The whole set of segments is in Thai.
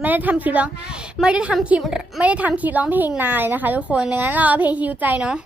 ไม่ได้ทำคลิปร้อง ไม่ได้ทำคลิปไม่ได้ทำคลิปร้องเพลงนานเลยนะคะ ทุกคนดังนั้นเราเอาเพลงฮิวใจเนาะ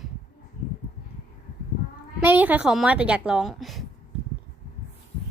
ไม่มีใครขอมาแต่อยากร้อง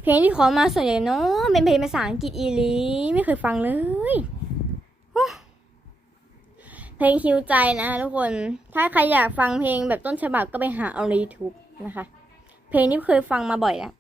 เพลงที่ขอมาส่วนใหญ่เนาะเป็นเพลงภาษาอังกฤษอีลีไม่เคยฟังเลยเพลงฮิวใจนะคะทุกคน ถ้าใครอยากฟังเพลงแบบต้นฉบับก็ไปหาเอาใน YouTube นะคะ เพลงนี้เคยฟังมาบ่อยแล้ว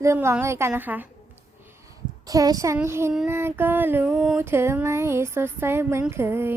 เริ่มร้องเลยกันนะคะ แค่ฉันเห็นหน้าก็รู้ เธอไม่สดใสเหมือนเคย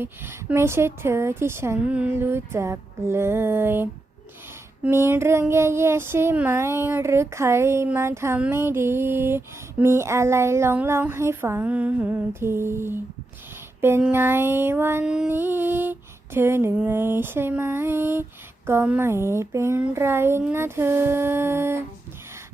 ไม่ใช่เธอที่ฉันรู้จักเลย มีเรื่องแย่ๆใช่ไหม หรือใครมาทำไม่ดี มีอะไรลองเล่าให้ฟังที เป็นไงวันนี้ เธอเหนื่อยใช่ไหม ก็ไม่เป็นไรนะเธอ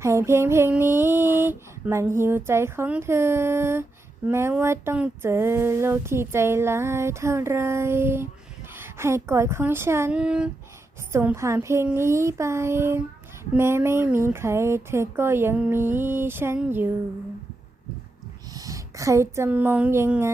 ให้เพลงเพลงนี้ มันหิวใจของเธอ แม้ว่าต้องเจอโลกที่ใจร้ายเท่าไร ให้กอดของฉัน ส่งผ่านเพลงนี้ไป แม้ไม่มีใคร เธอก็ยังมีฉันอยู่ ใครจะมองยังไง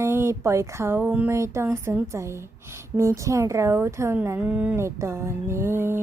ปล่อยเขาไม่ต้องสนใจ มีแค่เราเท่านั้นในตอนนี้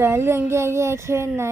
จะเรื่องแย่ๆแค่ไหน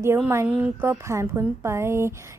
เดี๋ยวมันก็ผ่านพ้นไป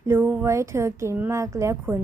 รู้ไว้เธอเก่งมากแล้วคน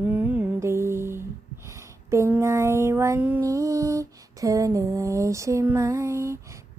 ดี เป็นไงวันนี้ เธอเหนื่อยใช่ไหม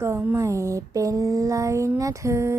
ก็ไม่เป็นไรนะเธอ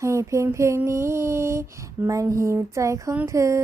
ให้เพียงเพลงนี้ มันหิวใจของเธอ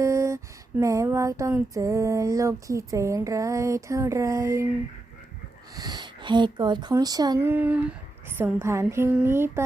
แม้ว่าต้องเจอโลกที่ใจร้ายเท่าไร ให้กอดของฉัน ส่งผ่านเพลงนี้ไป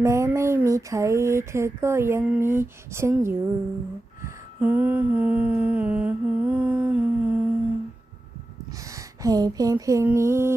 แม้ไม่มีใคร เธอก็ยังมี ฉันอยู่ให้เพลงเพลงนี้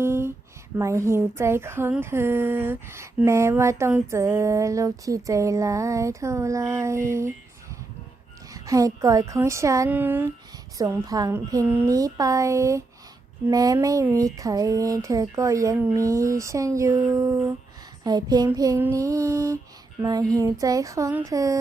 ไม่หิวใจของเธอ แม้ว่าต้องเจอโลกที่ใจร้ายเท่าไร ให้กอดของฉัน ส่งผ่านเพลงนี้ไป แม้ไม่มีใครเธอก็ยังมีฉันอยู่ ให้เพลงเพลงนี้มาหิวใจของเธอ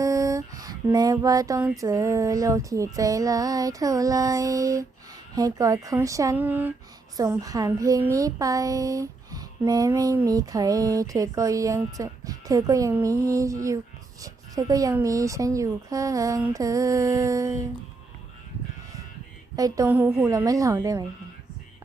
แม้ว่าต้องเจอโลกที่ใจร้ายเท่าไร ให้กอดของฉัน ส่งผ่านเพลงนี้ไป แม้ไม่มีใคร เธอก็ยังจะเธอก็ยังมีอยู่เธอก็ยังมีฉันอยู่ข้างเธอ ไอตรงหูหูเราไม่หลอกได้ไหม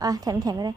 อะแถมแถมก็ได้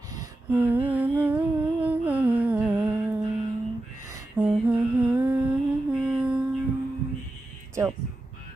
จบ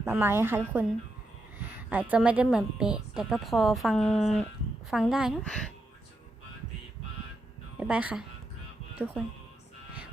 ประมาณนี้ค่ะทุกคน อาจจะไม่ได้เหมือนเป๊ะแต่ก็พอฟังฟังได้นะบ๊ายบายค่ะ ทุกคน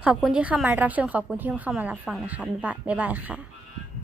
ขอบคุณที่เข้ามารับชมขอบคุณที่เข้ามารับฟังนะคะบ๊ายบายบ๊ายบายค่ะ